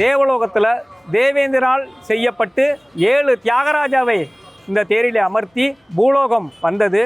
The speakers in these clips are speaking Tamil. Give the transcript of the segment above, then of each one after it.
தேவலோகத்தில் தேவேந்திரால் செய்யப்பட்டு ஏழு தியாகராஜாவை இந்த தேரிலே அமர்த்தி பூலோகம் வந்தது.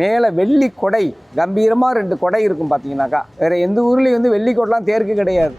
மேலே வெள்ளி கொடை கம்பீரமாக ரெண்டு கொடை இருக்கும் பார்த்தீங்கன்னாக்கா வேறு எந்த ஊர்லேயும் வந்து வெள்ளி கொடைலாம் தேருக்கு கிடையாது.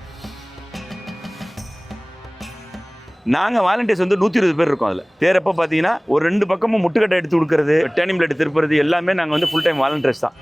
நாங்கள் வாலண்டியர்ஸ் வந்து நூற்றி இருபது பேர் இருக்கோம் அதில். தேரப்போ பார்த்தீங்கன்னா ஒரு ரெண்டு பக்கமும் முட்டுக்கட்டை எடுத்து கொடுக்கறது டேர்னிங் பிளேட் திருப்புறது எல்லாமே நாங்கள் வந்து ஃபுல் டைம் வாலண்டியர்ஸ் தான்.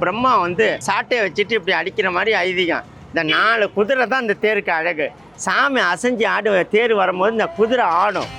பிரம்மா வந்து சாட்டையை வச்சுட்டு இப்படி அடிக்கிற மாதிரி ஐதீகம். இந்த நாலு குதிரை தான் இந்த தேருக்கு அழகு. சாமி அசைஞ்சு ஆடு தேர் வரும்போது இந்த குதிரை ஆடும்.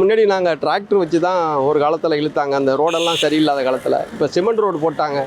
முன்னாடி நாங்கள் டிராக்டர் வச்சு தான் ஒரு காலத்தில் இழுத்தாங்க. அந்த ரோடெல்லாம் சரியில்லாத காலத்தில். இப்போ சிமெண்ட் ரோடு போட்டாங்க.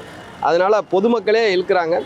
அதனால பொதுமக்களே இழுக்கிறாங்க.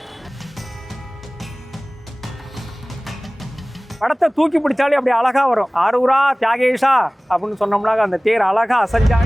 படத்தை தூக்கி பிடிச்சாலே அப்படி அழகா வரும். ஆரூரா தியாகேஷா அப்படின்னு சொன்னோம்னாக்க அந்த தேர் அழகா அசைஞ்சா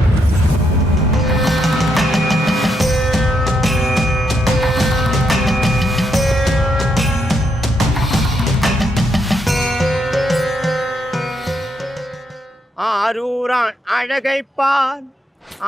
புரான் அழகை பார்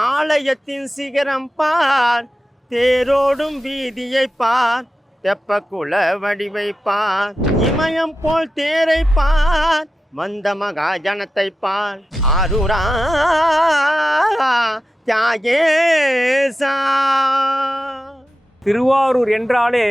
ஆலயத்தின் சிகரம் பார் தேரோடும் வீதியை பார் தெப்ப குல வடிவை பார் இமயம் போல் தேரை பார் வந்த மகா ஜனத்தை பார். ஆரூரா தியாகேசா. திருவாரூர் என்றாலே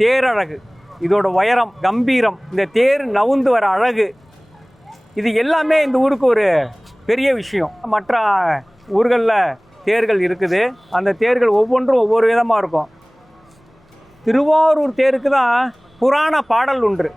தேரழகு. இதோட உயரம் கம்பீரம் இந்த தேர் நவுந்து வர அழகு. இது எல்லாமே இந்த ஊருக்கு ஒரு பெரிய விஷயம். மற்ற ஊர்களில் தேர்கள் இருக்குது. அந்த தேர்கள் ஒவ்வொன்றும் ஒவ்வொரு விதமாக இருக்கும். திருவாரூர் தேருக்கு தான் புராண பாடல் உண்டு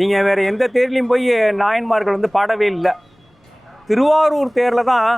நீங்கள் வேறு எந்த தேர்லையும் போய் நாயன்மார்கள் வந்து பாடவே இல்லை. திருவாரூர் தேரில் தான்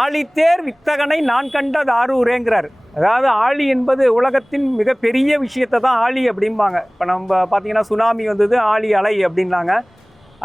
ஆழித்தேர் வித்தகனை நான் கண்டது ஆரூரேங்கிறார். அதாவது ஆழி என்பது உலகத்தின் மிகப்பெரிய விஷயத்தை தான் ஆழி அப்படிம்பாங்க. இப்போ நம்ம பார்த்தீங்கன்னா சுனாமி வந்தது ஆழி அலை அப்படின்னாங்க.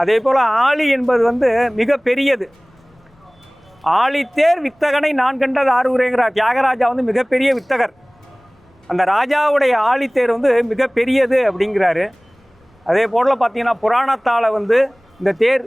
அதே போல் ஆழி என்பது வந்து மிக பெரியது. ஆழித்தேர் வித்தகனை நான் கண்டது ஆரூரேங்கிறார் தியாகராஜா வந்து மிகப்பெரிய வித்தகர். அந்த ராஜாவுடைய ஆழித்தேர் வந்து மிகப்பெரியது அப்படிங்கிறாரு. அதே போல் பார்த்தீங்கன்னா புராணத்தால் வந்து இந்த தேர்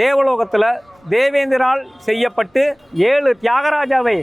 தேவலோகத்தில் தேவேந்திரால் செய்யப்பட்டு ஏழு தியாகராஜாவை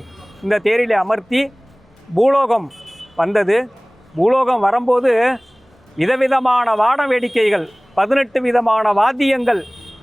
இந்த தேரிலே அமர்த்தி பூலோகம் வந்தது. பூலோகம் வரும்போது விதவிதமான வான வேடிக்கைகள் பதினெட்டு விதமான வாத்தியங்கள்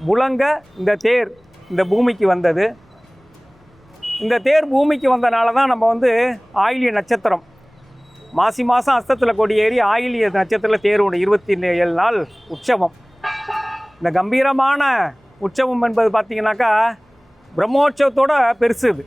முழங்க இந்த தேர் இந்த பூமிக்கு வந்தது. இந்த தேர் பூமிக்கு வந்தனால தான் நம்ம வந்து ஆயிலிய நட்சத்திரம். மாசி மாதம் அஸ்தத்தில் கொடியேறி ஆயிலிய நட்சத்திரத்தில் தேர் உண்டு. இருபத்தி ஏழு நாள் உற்சவம். இந்த கம்பீரமான உற்சவம் என்பது பார்த்திங்கனாக்கா பிரம்மோற்சவத்தோட பெருசு இது.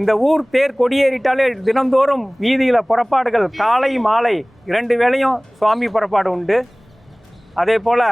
இந்த ஊர் தேர் கொடியேறிட்டாலே தினந்தோறும் வீதியில் புறப்பாடுகள் காலை மாலை இரண்டு வேளையும் சுவாமி புறப்பாடு உண்டு. அதே போல்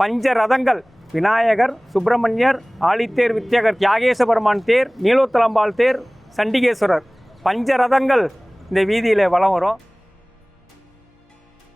பஞ்ச ரதங்கள் விநாயகர் சுப்பிரமணியர் ஆழித்தேர் வித்தியகர் தியாகேச பெருமான் தேர் நீலோத்தலம்பாள் தேர் சண்டிகேஸ்வரர். பஞ்ச ரதங்கள் இந்த வீதியில் வலம் வரும்.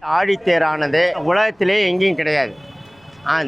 ஆழித்தேரானது உலகத்திலே எங்கேயும் கிடையாது.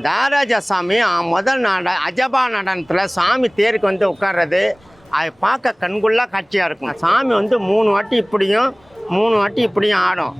தாராஜா சாமி முதல் நாட அஜபா நடனத்தில் சாமி தேருக்கு வந்து உட்கார்றது அதை பார்க்க கண்குள்ளா காட்சியாக இருக்கும். சாமி வந்து மூணு வாட்டி இப்படியும் மூணு வாட்டி இப்படியும் ஆடும்.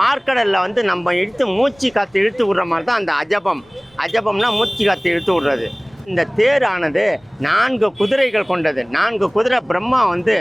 பார்க்கடலில் வந்து நம்ம இழுத்து மூச்சு காற்று இழுத்து விடுற மாதிரி தான் அந்த அஜபம். அஜபம்னா மூச்சு காற்று இழுத்து விடுறது. இந்த தேர் ஆனது நான்கு குதிரைகள் கொண்டது. நான்கு குதிரை பிரம்மா வந்து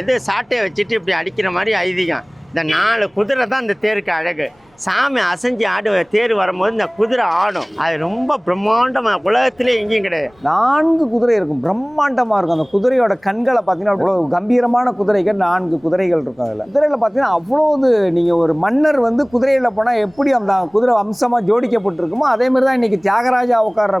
இது சாட்டையை வச்சுட்டு இப்படி அடிக்கிற மாதிரி ஐதீகம். இந்த நாலு குதிரை தான் இந்த தேருக்கு அழகு. சாமி அசைஞ்சு ஆடு தேர் வரும்போது இந்த குதிரை ஆடும். அது ரொம்ப பிரம்மாண்டமாக உலகத்திலே எங்கேயும் கிடையாது. நான்கு குதிரை இருக்கும். பிரம்மாண்டமாக இருக்கும். அந்த குதிரையோட கண்களை பார்த்தீங்கன்னா அவ்வளோ கம்பீரமான குதிரைகள் நான்கு குதிரைகள் இருக்கும் அதில். குதிரையில் பார்த்தீங்கன்னா அவ்வளோ வந்து நீங்கள் ஒரு மன்னர் வந்து குதிரையில் போனால் எப்படி அந்த குதிரை அம்சமாக ஜோடிக்கப்பட்டிருக்குமோ அதே மாதிரி தான் இன்றைக்கி தியாகராஜா உட்கார்ற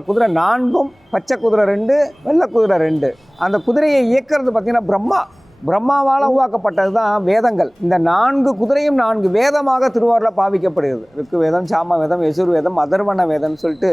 குதிரை நான்கும் பச்சை குதிரை ரெண்டு வெள்ளை குதிரை ரெண்டு. அந்த குதிரையை இயக்கிறது பார்த்தீங்கன்னா பிரம்மா. பிரம்மாவால் உருவாக்கப்பட்டது தான் வேதங்கள். இந்த நான்கு குதிரையும் நான்கு வேதமாக திருவாரூரில் பாவிக்கப்படுகிறது. ருக்கு வேதம் சாம வேதம் யசுர் வேதம் அதர்வண வேதம்னு சொல்லிட்டு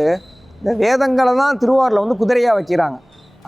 இந்த வேதங்களை தான் திருவாரூரில் வந்து குதிரையாக வைக்கிறாங்க.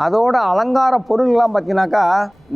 அதோட அலங்கார பொருள்லாம் பார்த்தீங்கன்னாக்கா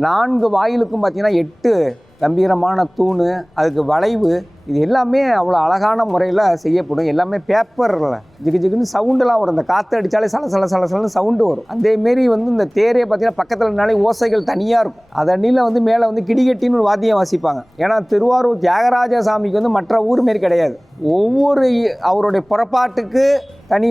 நான்கு வாயிலுக்கும் பார்த்தீங்கன்னா எட்டு கம்பீரமான தூண் அதுக்கு வளைவு இது எல்லாமே அவ்வளோ அழகான முறையில் செய்யப்படும். எல்லாமே பேப்பரில் ஜிகு ஜிகுன்னு சவுண்டெல்லாம் வரும். இந்த காற்று அடித்தாலே சல சல சல சலன்னு சவுண்டு வரும். அதேமாரி வந்து இந்த தேரே பார்த்தீங்கன்னா பக்கத்தில் இருந்தாலே ஓசைகள் தனியாக இருக்கும். அதனில வந்து மேலே வந்து கிடிகட்டின்னு ஒரு வாத்தியம் வாசிப்பாங்க. ஏன்னா திருவாரூர் தியாகராஜ சாமிக்கு வந்து மற்ற ஊர் மாரி கிடையாது. ஒவ்வொரு இ- அவருடைய புறப்பாட்டுக்கு தனி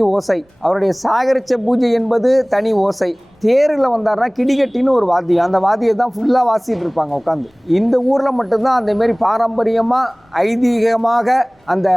ஓசை. அவருடைய சாகரிச்ச பூஜை என்பது தனி ஓசை. தேரில் வந்தாருன்னா கிடிகட்டின்னு ஒரு வாத்தியம். அந்த வாத்தியை தான் ஃபுல்லாக வாசிட்டு இருப்பாங்க உட்காந்து இந்த ஊரில் மட்டும்தான் அந்தமாரி பாரம்பரியமாக ஐதீகமாக அந்த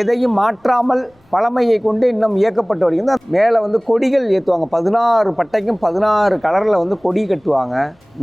எதையும் மாற்றாமல் பழமையை கொண்டு இன்னும் இயக்கப்பட்டு தான் மேலே வந்து கொடிகள் ஏற்றுவாங்க. பதினாறு பட்டைக்கும் பதினாறு கலரில் வந்து கொடி கட்டுவாங்க.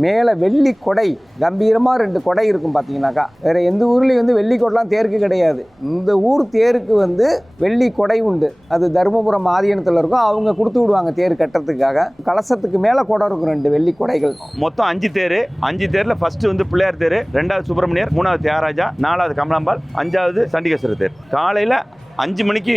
மேலே வெள்ளி கொடை கம்பீரமாக ரெண்டு கொடை இருக்கும் பார்த்தீங்கன்னாக்கா. வேறு எந்த ஊர்லேயும் வந்து வெள்ளி கொடைலாம் தேருக்கு கிடையாது. இந்த ஊர் தேருக்கு வந்து வெள்ளி கொடை உண்டு. அது தருமபுரம் ஆதீனத்தில் இருக்கும். அவங்க கொடுத்து விடுவாங்க தேர் கட்டுறதுக்காக. கலசத்துக்கு மேலே கொடை இருக்கும் ரெண்டு வெள்ளி கொடைகள். மொத்தம் அஞ்சு தேர். அஞ்சு தேரில் ஃபஸ்ட்டு வந்து பிள்ளையார் தேர் ரெண்டாவது சுப்பிரமணியர் மூணாவது தியாகராஜா நாலாவது கமலாம்பாள் அஞ்சாவது சண்டிகேஸ்வரர் தேர். காலையில் அஞ்சு மணிக்கு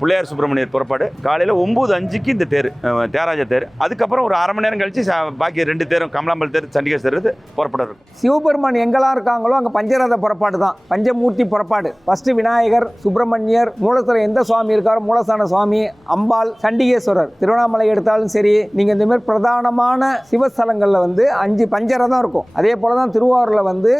பிள்ளையார் சுப்பிரமணியர் புறப்பாடு. காலையில் ஒம்பது அஞ்சுக்கு இந்த தேர் தேராஜ தேர். அதுக்கப்புறம் ஒரு அரை மணி நேரம் கழிச்சு பாக்கி ரெண்டு தேரும் கமலாம்பல் தேர் சண்டிகேஸ்வரர் தேர் புறப்பட இருக்கும். சிவபெருமான் எங்கெல்லாம் இருக்காங்களோ அங்கே பஞ்சரத புறப்பாடு தான். பஞ்சமூர்த்தி புறப்பாடு. ஃபஸ்ட்டு விநாயகர் சுப்பிரமணியர் மூலத்தில் எந்த சுவாமி இருக்காரோ மூலஸ்தான சுவாமி அம்பாள் சண்டிகேஸ்வரர். திருவண்ணாமலை எடுத்தாலும் சரி நீங்கள் இந்த மாதிரி பிரதானமான சிவஸ்தலங்களில் வந்து அஞ்சு பஞ்சரதம் இருக்கும். அதே போல தான் திருவாரூரில் வந்து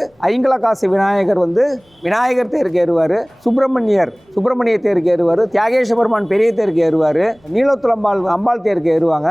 ஐங்கலகாசி விநாயகர் வந்து விநாயகர் தேருக்கு ஏறுவார். சுப்பிரமணியர் சுப்பிரமணிய தேருக்கு ஏறுவார் தியாகேஸ்வர பெருமான் பெரிய தேருக்கு ஏறுவார் நீலத்துலம்பாள் அம்பாள் தேருக்கு ஏறுவாங்க.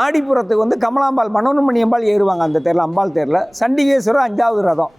ஆடிப்புறத்துக்கு வந்து கமலாம்பாள் மனோன்மணி அம்பாள் ஏறுவாங்க அந்த தேரில் அம்பாள் தேரில். சண்டிகேஸ்வரர் அஞ்சாவது ரதம்.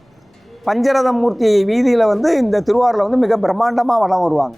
பஞ்சரத மூர்த்தி வீதியில் வந்து இந்த திருவாரூரில் வந்து மிக பிரம்மாண்டமாக வலம் வருவாங்க.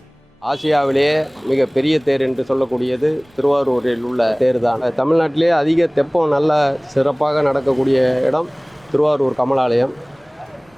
ஆசியாவிலேயே மிக பெரிய தேர் என்று சொல்லக்கூடியது திருவாரூரில் உள்ள தேர் தான் தமிழ்நாட்டிலே அதிக தெப்பம் நல்ல சிறப்பாக நடக்கக்கூடிய இடம் திருவாரூர் கமலாலயம்.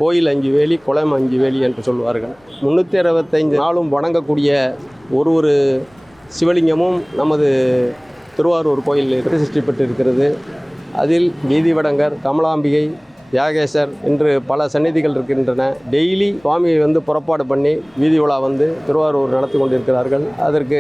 கோயில் அஞ்சு வேலி குளம் அஞ்சு வேலி என்று சொல்வார்கள். முந்நூற்றி அறுபத்தைந்து நாளும் வணங்கக்கூடிய ஒரு ஒரு சிவலிங்கமும் நமது திருவாரூர் கோயிலில் பிரதிஷ்டிப்பட்டு இருக்கிறது அதில் வீதிவடங்கர் கமலாம்பிகை தியாகேசர் என்று பல சந்நிதிகள் இருக்கின்றன. டெய்லி சுவாமியை வந்து புறப்பாடு பண்ணி வீதி உலா வந்து திருவாரூர் நடத்தி கொண்டிருக்கிறார்கள். அதற்கு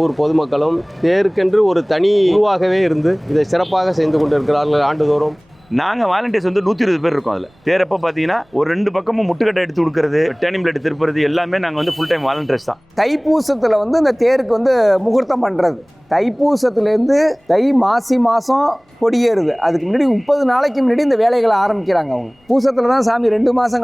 ஊர் பொதுமக்களும் தேருக்கென்று ஒரு தனி உருவாகவே இருந்து இதை சிறப்பாக செய்து கொண்டிருக்கிறார்கள் ஆண்டுதோறும். நாங்கள் வாலண்டியர்ஸ் வந்து நூற்றி இருபது பேர் இருக்கோம் அதில். தேரப்போ பார்த்தீங்கன்னா ஒரு ரெண்டு பக்கமும் முட்டுக்கட்டை எடுத்து கொடுக்கறது டேனிங் பிளேட் திருப்புறது எல்லாமே நாங்கள் வந்து ஃபுல் டைம் வாலண்டியர்ஸ் தான். தைப்பூசத்தில் வந்து இந்த தேருக்கு வந்து முகூர்த்தம் பண்ணுறது தைப்பூசத்துலேருந்து தை மாசி மாதம் கொடியேறுது. அதுக்கு முன்னாடி முப்பது நாளைக்கு முன்னாடி இந்த வேலைகளை ஆரம்பிக்கிறாங்க அவங்க. பூசத்தில் தான் சாமி ரெண்டு மாதம்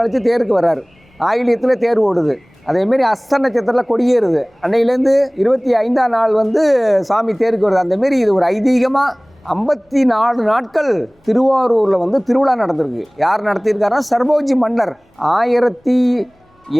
கழித்து தேருக்கு வர்றாரு. ஆயிலியத்தில் தேர் ஓடுது. அதேமாரி அஸ்த நட்சத்திரத்தில் கொடியேறுது. அன்னையிலேருந்து இருபத்தி ஐந்தாம் நாள் வந்து சாமி தேருக்கு வருது. அந்தமாரி இது ஒரு ஐதீகமாக ஐம்பத்தி நாலு நாட்கள் திருவாரூரில் வந்து திருவிழா நடந்திருக்கு. யார் நடத்தியிருக்காருன்னா சர்வோஜி மன்னர். ஆயிரத்தி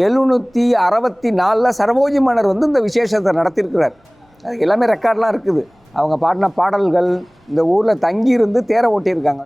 எழுநூற்றி அறுபத்தி நாலில் சர்வோஜி மன்னர் வந்து இந்த விசேஷத்தை நடத்தியிருக்கிறார். அது எல்லாமே ரெக்கார்ட்லாம் இருக்குது. அவங்க பாடின பாடல்கள் இந்த ஊரில் தங்கியிருந்து தேரை ஓட்டியிருக்காங்க.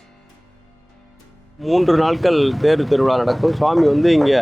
மூன்று நாட்கள் தேர் திருவிழா நடக்கும். சுவாமி வந்து இங்கே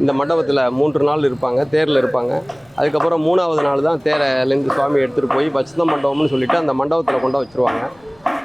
இந்த மண்டபத்தில் மூன்று நாள் இருப்பாங்க தேரில் இருப்பாங்க. அதுக்கப்புறம் மூணாவது நாள் தான் தேரைலேருந்து சுவாமி எடுத்துகிட்டு போய் பச்சத மண்டபம்னு சொல்லிவிட்டு அந்த மண்டபத்தில் கொண்டு வச்சுருவாங்க.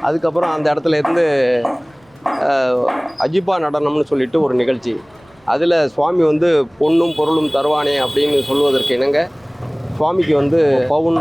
அதுக்கப்புறம் அந்த இடத்துல இருந்து அஜிபா நடனம்னு சொல்லிட்டு ஒரு நிகழ்ச்சி. அதில் சுவாமி வந்து பொண்ணும் பொருளும் தருவானே அப்படின்னு சொல்வதற்கு இணங்க சுவாமிக்கு வந்து பவுன்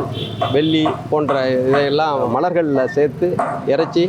வெள்ளி போன்ற இதையெல்லாம் மலர்களில் சேர்த்து இறைச்சி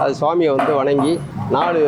அது சுவாமியை வந்து வணங்கி நாலு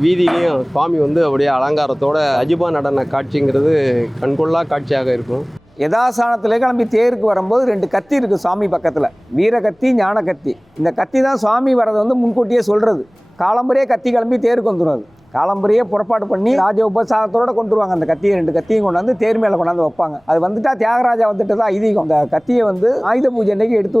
வீதியிலையும் சுவாமி வந்து அப்படியே அலங்காரத்தோட அஜிபா நடன காட்சிங்கிறது கண்கொள்ளா காட்சியாக இருக்கும். யதாசானத்திலே கிளம்பி தேருக்கு வரும்போது ரெண்டு கத்தி இருக்குது சாமி பக்கத்தில். வீர கத்தி ஞான கத்தி. இந்த கத்தி தான் சுவாமி வரதை வந்து முன்கூட்டியே சொல்கிறது காலம்பரையே கத்தி கிளம்பி தேருக்கு வந்துடும் அது. காலம்பரையே புறப்பாடு பண்ணி ராஜ உபசாரத்தோட கொண்டு வருவாங்க. அந்த கத்தியை ரெண்டு கத்தியும் கொண்டாந்து தேர் மேலே கொண்டாந்து வைப்பாங்க. அது வந்துட்டா தியாகராஜா வந்துட்டு தான் ஐதீகம். அந்த கத்தியை வந்து ஆயுத பூஜை அன்னைக்கு எடுத்து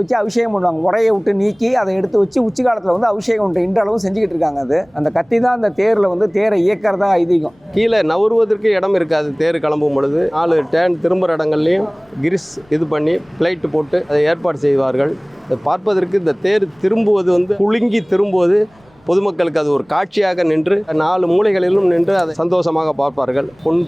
வச்சு அபிஷேகம் பண்ணுவாங்க. உரையை விட்டு நீக்கி அதை எடுத்து வச்சு உச்சி காலத்தில் வந்து அபிஷேகம் உண்டு. இன்றளவும் செஞ்சுக்கிட்டு இருக்காங்க அது. அந்த கத்தி தான் அந்த தேரில் வந்து தேரை இயக்கிறதா ஐதீகம். கீழே நவருவதற்கு இடம் இருக்காது. தேர் கிளம்பும் பொழுது நாலு டேன் திரும்புகிற இடங்கள்லையும் கிரிஸ் இது பண்ணி பிளைட்டு போட்டு அதை ஏற்பாடு செய்வார்கள். அதை பார்ப்பதற்கு இந்த தேர் திரும்புவது வந்து குலுங்கி திரும்புவது பொதுமக்களுக்கு அது ஒரு காட்சியாக நின்று நாலு மூலைகளிலும் நின்று அதை சந்தோஷமாக பார்ப்பார்கள். பொன்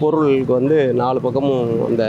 பொருளுக்கு வந்து நாலு பக்கமும் அந்த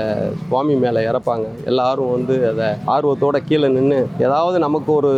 சுவாமி மேலே இறப்பாங்க. எல்லாரும் வந்து அதை ஆர்வத்தோட கீழே நின்று ஏதாவது நமக்கு ஒரு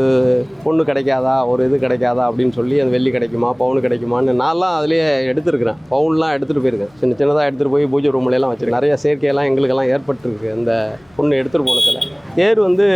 பொண்ணு கிடைக்காதா ஒரு இது கிடைக்காதா அப்படின்னு சொல்லி அது வெள்ளி கிடைக்குமா பவுன் கிடைக்குமான்னு நான்லாம் அதுலேயே எடுத்துருக்கிறேன். பவுன்லாம் எடுத்துகிட்டு போயிருக்கேன். சின்ன சின்னதாக எடுத்துகிட்டு போய் பூஜை ரூம்லாம் வச்சுருக்கேன். நிறைய சேர்க்கையெல்லாம் எங்களுக்கெல்லாம் ஏற்பட்டிருக்கு. அந்த பொண்ணு எடுத்துகிட்டு போனதில். தேர் வந்து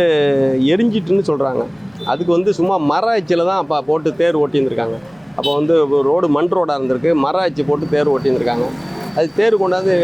எரிஞ்சிட்டுன்னு சொல்கிறாங்க அதுக்கு வந்து சும்மா மர அச்சில் தான் அப்போ போட்டு தேர் ஓட்டியிருந்துருக்காங்க. அப்போ வந்து ரோடு மண் ரோடாக இருந்திருக்கு. மர அச்சு போட்டு தேர் ஓட்டியிருந்துருக்காங்க. அது தேர் கொண்டாந்து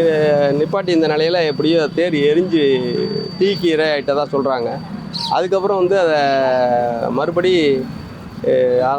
நிப்பாட்டி இந்த நிலையில் எப்படியோ தேர் எரிஞ்சு தீக்கு இரையாயிட்டதா சொல்கிறாங்க அதுக்கப்புறம் வந்து அதை மறுபடி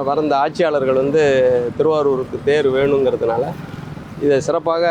வரந்த ஆட்சியாளர்கள் வந்து திருவாரூருக்கு தேர் வேணுங்கிறதுனால இதை சிறப்பாக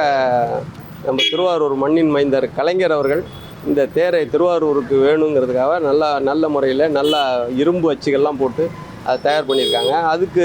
நம்ம திருவாரூர் மண்ணின் மைந்தர் கலைஞர் அவர்கள் இந்த தேரை திருவாரூருக்கு வேணுங்கிறதுக்காக நல்லா நல்ல முறையில் நல்லா இரும்பு அச்சுகள்லாம் போட்டு அதை தயார் பண்ணியிருக்காங்க. அதுக்கு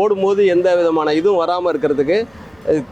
ஓடும்போது எந்த விதமான இதுவும் வராமல் இருக்கிறதுக்கு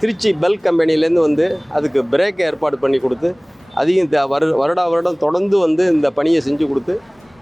திருச்சி பெல் கம்பெனிலேருந்து வந்து அதுக்கு பிரேக் ஏற்பாடு பண்ணி கொடுத்து அதையும் த- வரு வருடா வருடம் தொடர்ந்து வந்து இந்த பணியை செஞ்சு கொடுத்து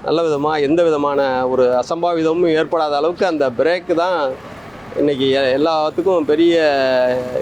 நல்ல விதமாக எந்த விதமான ஒரு அசம்பாவிதமும் ஏற்படாத அளவுக்கு அந்த பிரேக்கு தான் இன்னைக்கு எல்லாத்துக்கும் பெரிய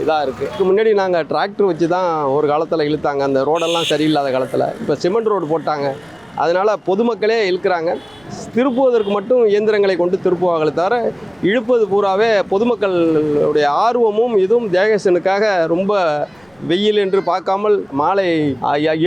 இதாக இருக்குது இதுக்கு முன்னாடி நாங்கள் டிராக்டர் வச்சு தான் ஒரு காலத்தில் இழுத்தாங்க. அந்த ரோடெல்லாம் சரியில்லாத காலத்தில். இப்போ சிமெண்ட் ரோடு போட்டாங்க. அதனால் பொதுமக்களே இழுக்கிறாங்க. திருப்புவதற்கு மட்டும் இயந்திரங்களை கொண்டு திருப்புவாங்களே தவிர இழுப்பது பூராவே பொதுமக்களுடைய ஆர்வமும் இதுவும் தேகசனுக்காக ரொம்ப வெயில் என்று பார்க்காமல் மாலை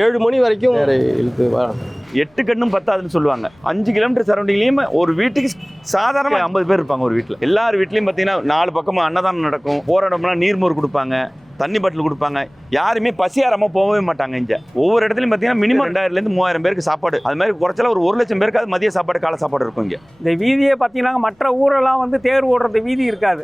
ஏழு மணி வரைக்கும் இழுத்து வராங்க. எட்டு கண்ணும் பத்தாதுன்னு சொல்லுவாங்க. அஞ்சு கிலோமீட்டர் சரௌண்டிங்லேயும் ஒரு வீட்டுக்கு சாதாரண ஐம்பது பேர் இருப்பாங்க ஒரு வீட்டில் எல்லார் வீட்லேயும் பார்த்தீங்கன்னா நாலு பக்கமும் அன்னதானம் நடக்கும். போகிற இடம்லாம் நீர்மோர் கொடுப்பாங்க. தண்ணி பாட்டில் கொடுப்பாங்க. யாருமே பசியாரமாக போகவே மாட்டாங்க இங்கே. ஒவ்வொரு இடத்துலையும் பார்த்தீங்கன்னா மினிமம் ரெண்டாயிரம்லேருந்து மூவாயிரம் பேருக்கு சாப்பாடு. அது மாதிரி குறைச்சல ஒரு ஒரு லட்சம் பேருக்கு மதிய சாப்பாடு காலை சாப்பாடு இருக்கும் இங்கே. இந்த வீதியை பார்த்தீங்கன்னா மற்ற ஊரெல்லாம் வந்து தேர் ஓடுறது வீதி இருக்காது.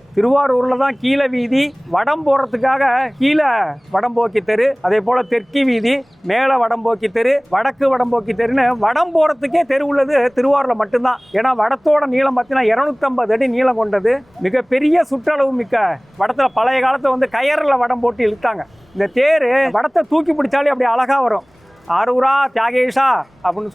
திருவாரூரில் தான் கீழே வீதி வடம் போடுறதுக்காக கீழே வடம்போக்கி தெரு அதே போல் தெற்கி வீதி மேலே வடம்போக்கி தெரு வடக்கு வடம்போக்கி தெருன்னு வடம் போகிறதுக்கே தெரு உள்ளது திருவாரூரில் மட்டும்தான். ஏன்னா வடத்தோட நீளம் பார்த்தீங்கன்னா இரநூத்தம்பது அடி நீளம் கொண்டது. மிகப்பெரிய சுற்றளவு மிக்க வடத்தில் பழைய காலத்தில் வந்து கயரில் வடம் போட்டு இழுத்தாங்க. இந்த தேர் வடத்தை தூக்கி பிடிச்சாலே அப்படி அழகாக வரும். ஆரூரா தியாகேஷா அப்படின்னு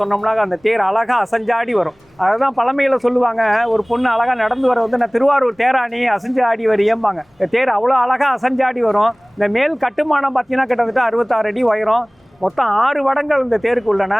சொன்னோம்னாக்க அந்த தேர் அழகாக அசஞ்சாடி வரும். அதுதான் பழமையில் சொல்லுவாங்க ஒரு பொண்ணு அழகாக நடந்து வர வந்து நான் திருவாரூர் தேராணி அசைஞ்சு ஆடி வரையம்பாங்க. இந்த தேர் அவ்வளோ அழகாக அசஞ்சாடி வரும். இந்த மேல் கட்டுமானம் பார்த்தீங்கன்னா கிட்டத்தட்ட அறுபத்தாறு அடி உயரம். மொத்தம் ஆறு வடங்கள் இந்த தேருக்கு உள்ளன.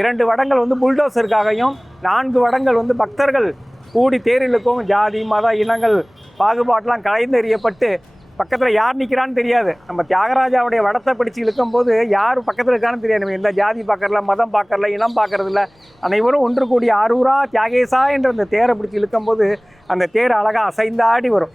இரண்டு வடங்கள் வந்து புல்டோசருக்காகவும் நான்கு வடங்கள் வந்து பக்தர்கள் கூடி தேரிலுக்கும் ஜாதி மத இனங்கள் பாகுபாட்டெலாம் கலைந்தெறியப்பட்டு பக்கத்தில் யார் நிற்கிறான்னு தெரியாது. நம்ம தியாகராஜாவுடைய வடத்தை பிடிச்சு இழுக்கும்போது யார் பக்கத்தில் இருக்கான்னு தெரியாது. நம்ம எந்த ஜாதி பார்க்கறல மதம் பார்க்கறல இனம் பார்க்கறதில்ல அனைவரும் ஒன்று கூடிய அரூரா தியாகேசா என்ற அந்த தேரை பிடிச்சி இழுக்கும்போது அந்த தேர் அழகாக அசைந்தாடி வரும்.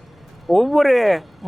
ஒவ்வொரு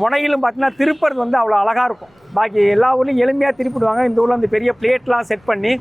முனையிலும் பார்த்தீங்கன்னா திருப்பறது வந்து அவ்வளோ அழகாக இருக்கும். பாக்கி எல்லா ஊர்லேயும் எளிமையாக திருப்பிடுவாங்க. இந்த ஊரில் அந்த பெரிய பிளேட்லாம் செட் பண்ணி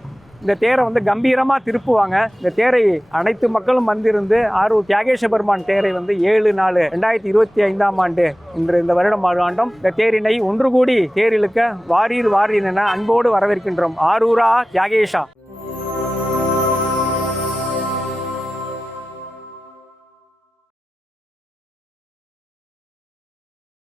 இந்த தேரை வந்து கம்பீரமாக திருப்புவாங்க. இந்த தேரை அனைத்து மக்களும் வந்திருந்து ஆரூர் தியாகேஷ பெருமான் தேரை வந்து ஏழு நாலு ரெண்டாயிரத்தி இருபத்தி ஐந்தாம் ஆண்டு இன்று இந்த வருடம் ஆண்டும் இந்த தேரினை ஒன்று கூடி தேரிழுக்க வாரீர் வாரீர் என அன்போடு வரவேற்கின்றோம். ஆரூரா தியாகேஷா.